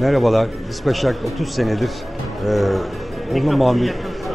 Merhabalar. İspaşak 30 senedir e, onlu, mamul,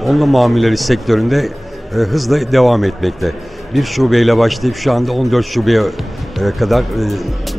onlu mamulleri sektöründe e, hızla devam etmekte. Bir şubeyle başlayıp şu anda 14 şubeye e, kadar e,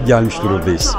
gelmiş durumdayız.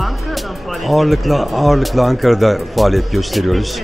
Ağırlıkla ağırlıkla Ankara'da faaliyet gösteriyoruz.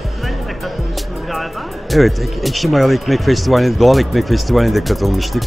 Evet, Ek- Ekşi Mayalı Ekmek Festivali'ne, Doğal Ekmek Festivali'ne de katılmıştık.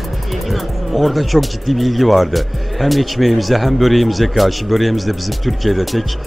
Orada çok ciddi bir ilgi vardı. Hem ekmeğimize hem böreğimize karşı. Böreğimiz de bizim Türkiye'de tek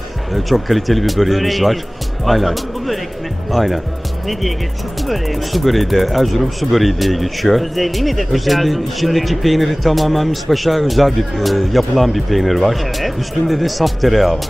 e, çok kaliteli bir böreğimiz var. Böreği. Aynen. Bakalım bu börek mi? Aynen. Ne diye geçiyor? Su böreği mi? Su böreği de Erzurum su böreği diye geçiyor. Özelliği nedir? peki Özelliği Erzurum su içindeki böreğinin? peyniri tamamen Mispaşa özel bir e, yapılan bir peynir var. Evet. Üstünde de saf tereyağı var.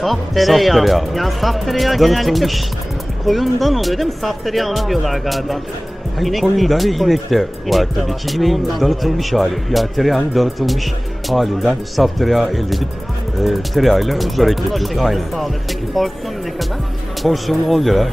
Saf tereyağı. tereyağı. Yani saf tereyağı genellikle koyundan oluyor değil mi? Saf tereyağı onu diyorlar galiba. Hani İnek koyunda ve değil, koyun. inek de var İnek de tabii var. ki. İneğin Ondan hali. Yani tereyağının danıtılmış halinden saf tereyağı elde edip e, tereyağıyla börek yapıyoruz. Aynen. sağlıyor. Peki porsiyon ne kadar? Porsiyonu 10 lira,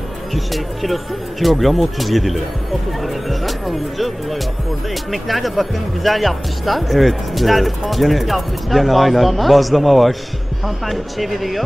Şey, kilosu kilogram 37 lira. 30 liradan alınca buluyor. Burada ekmekler de bakın güzel yapmışlar. Evet, Güzel e, bir gene, yapmışlar. aynen Bazlama. bazlama var. Hanımefendi çeviriyor.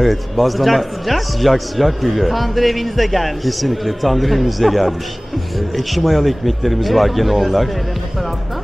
Evet, bazlama Sıcak sıcak. sıcak, sıcak geliyor. Tandır evinize gelmiş. Kesinlikle tandır evimizde gelmiş. Ekşi mayalı ekmeklerimiz Evet, var gene onlar. bu taraftan.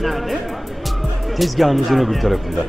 Nerede? Tezgahımızın öbür tarafında.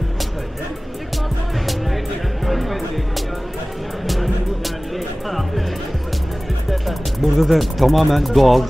Burada da tamamen doğal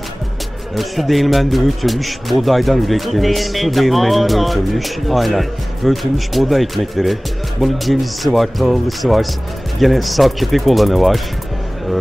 e, su değirmende öğütülmüş buğdaydan ürettiğimiz su değirmeninde öğütülmüş. aynen öğütülmüş buğday ekmekleri. Bunun cevizlisi var, tahıllısı var. Gene saf kepek olanı var. Ee,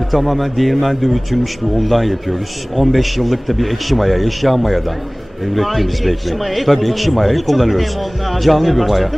ve tamamen değirmende öğütülmüş bir undan yapıyoruz. 15 yıllık da bir ekşi maya, yaşayan mayadan ürettiğimiz Aynı bir ekmek. Tabii ekşi mayayı kullanıyoruz. Canlı bir maya.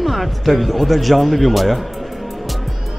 Tabii o da canlı bir maya.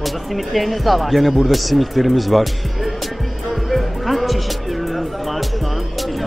Burada simitleriniz de var. Gene burada simitlerimiz var.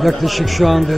Yaklaşık şu anda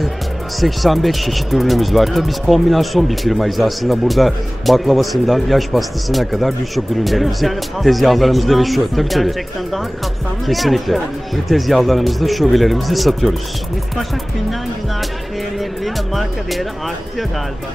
85 çeşit ürünümüz var. Tabii biz kombinasyon bir firmayız aslında. Burada baklavasından yaş pastasına kadar birçok ürünlerimizi Yani tezgahlarımızda ve şu tabii tabii Gerçekten daha kapsamlı kesinlikle ve tezgahlarımızda şubelerimizde satıyoruz. Mispaşak günden güne artık beğenilirliği ve marka değeri artıyor galiba.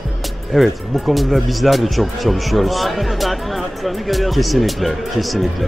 Evet bu konuda bizler de çok çalışıyoruz. Bu arada da zaten artılarını görüyorsunuz. Kesinlikle, kesinlikle.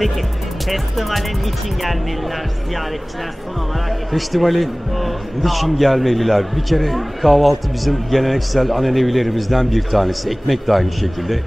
Peki festivale niçin gelmeliler ziyaretçiler son olarak? Festivale O- niçin gelmeliler? Bir kere kahvaltı bizim geleneksel ananevilerimizden bir tanesi. Ekmek de aynı şekilde. Ee,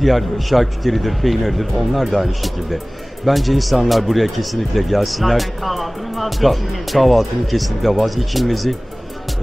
Diğer şarküteridir, peynirdir onlar da aynı şekilde. Bence insanlar buraya kesinlikle gelsinler. Zaten kahvaltının Ka- vazgeçilmezi. kahvaltının kesinlikle vazgeçilmezi.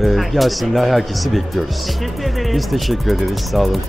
Ee, gelsinler, herkesi bekliyoruz. Teşekkür ederiz. Biz teşekkür ederiz, sağ olun.